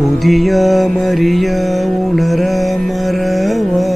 உதியா மரியா உணர மறவா.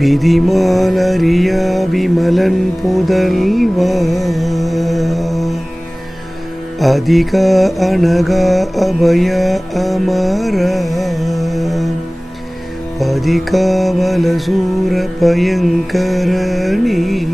விதிமாலரியா விமலன் புதல்வா. அதிக அனகா அபய அமர. பதிகாவல சூர பயங்கரணி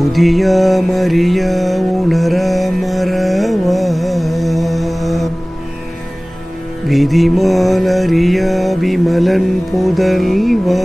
புதியா மரியா உணர மறவா? விதிமாலரியா விமலன் புதல்வா?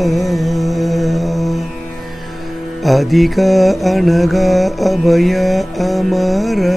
அதிக அனகா அபய அமர?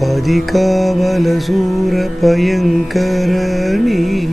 பதிகாவல சூர பயங்கரணி?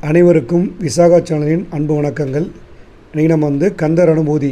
அனைவருக்கும் விசாகா சேனலின் அன்பு வணக்கங்கள். இன்றைக்கி நம்ம வந்து கந்தர் அனுபூதி.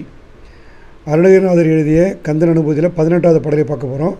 அருணகிரிநாதர் எழுதிய கந்தர் அனுபூதியில் பதினெட்டாவது படலை பார்க்க போகிறோம்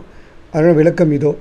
அதனால் விளக்கம் இதோ.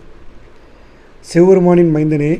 சிவபெருமானின் மைந்தனே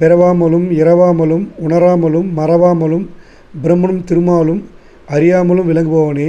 பிறவாமலும் இரவாமலும் உணராமலும் மறவாமலும் பிரம்மனும் திருமாலும் அறியாமலும் விளங்குபவனே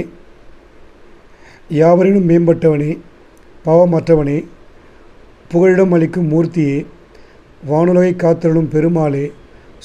யாவரினும் மேம்பட்டவனே பாவமற்றவனே புகழிடம் அளிக்கும் மூர்த்தியே வானுலகை காத்தருளும் பெருமாளே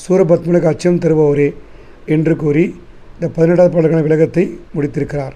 சூரபத்மனுக்கு அச்சம் தருபவரே என்று கூறி இந்த பதினெட்டாவது பாடலுக்கான விளக்கத்தை முடித்திருக்கிறார்.